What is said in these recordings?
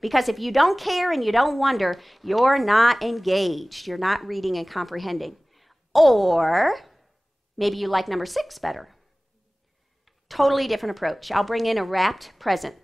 Because if you don't care and you don't wonder, you're not engaged. You're not reading and comprehending. Or maybe you like number six better. Totally different approach. I'll bring in a wrapped present.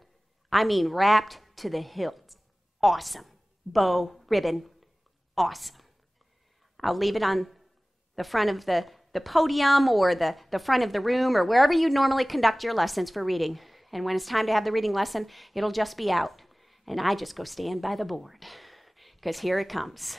I mean, wrapped to the hilt. Awesome. Bow, ribbon, awesome. I'll leave it on the front of the, the podium or the, the front of the room or wherever you normally conduct your lessons for reading. And when it's time to have the reading lesson, it'll just be out and I just go stand by the board because here it comes.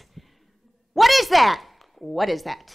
What is that? What is that?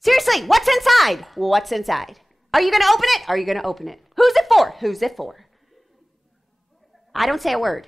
Seriously, what's inside? What's inside? Are you going to open it? Are you going to open it? Who's it for? Who's it for? I don't say a word.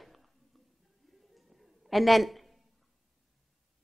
And then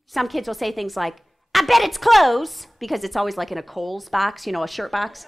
some kids will say things like, I bet it's clothes, because it's always like in a Kohl's box, you know, a shirt box.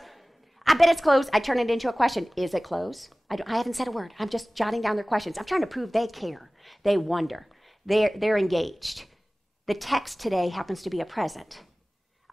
I bet it's clothes. I turn it into a question. Is it clothes? I, I, haven't said a word. I'm just jotting down their questions. I'm trying to prove they care. They wonder. They're, they're engaged. The text today happens to be a present.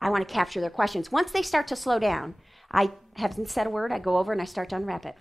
I want to capture their questions. Once they start to slow down, I haven't said a word. I go over and I start to unwrap it.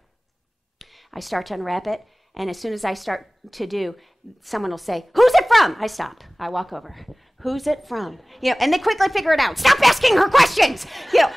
I start to unwrap it, and as soon as I start to do, someone will say, Who's it from? I stop. I walk over. Who's it from? You know, and they quickly figure it out. Stop asking her questions. You know.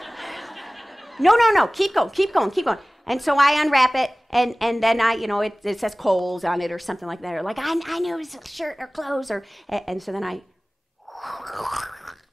No, no, no. Keep going, keep going, keep going. And so I unwrap it, and, and then I, you know, it, it says Kohl's on it or something like that. Or like, I, I knew it was a shirt or clothes. Or, and, and so then I,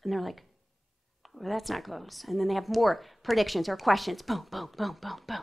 and they're like, well, that's not clothes. And then they have more predictions or questions. Boom, boom, boom, boom, boom.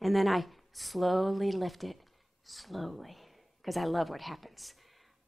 And then I slowly lift it, slowly, because I love what happens.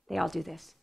They all do this.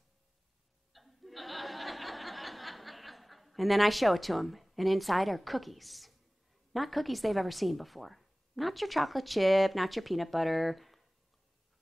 and then I show it to them, and inside are cookies. Not cookies they've ever seen before. Not your chocolate chip, not your peanut butter.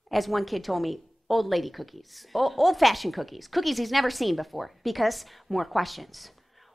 As one kid told me, old lady cookies, old fashioned cookies, cookies he's never seen before. Because more questions.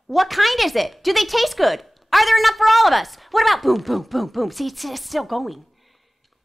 What kind is it? Do they taste good? Are there enough for all of us? What about boom, boom, boom, boom? See, it's still going.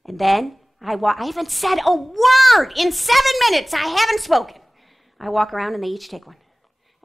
And then I walk, I haven't said a word in seven minutes. I haven't spoken. I walk around and they each take one.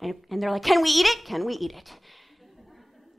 And, and they're like, Can we eat it? Can we eat it?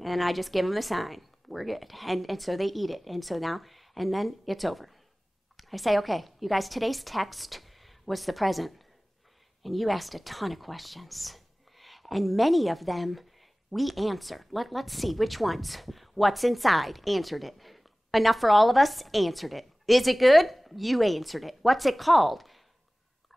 And I just give them the sign we're good. And, and so they eat it. And so now, and then it's over. I say, okay, you guys, today's text was the present. And you asked a ton of questions. And many of them we answered. Let, let's see which ones. What's inside? Answered it. Enough for all of us? Answered it. Is it good? You answered it. What's it called?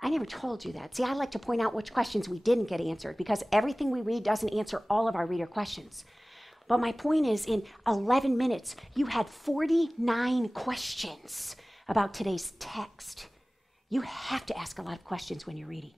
I never told you that. See, I like to point out which questions we didn't get answered because everything we read doesn't answer all of our reader questions. But my point is, in 11 minutes, you had 49 questions about today's text. You have to ask a lot of questions when you're reading.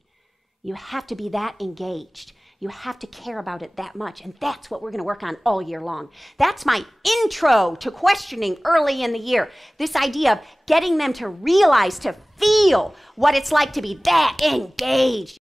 You have to be that engaged. You have to care about it that much. And that's what we're going to work on all year long. That's my intro to questioning early in the year. This idea of getting them to realize, to feel what it's like to be that engaged.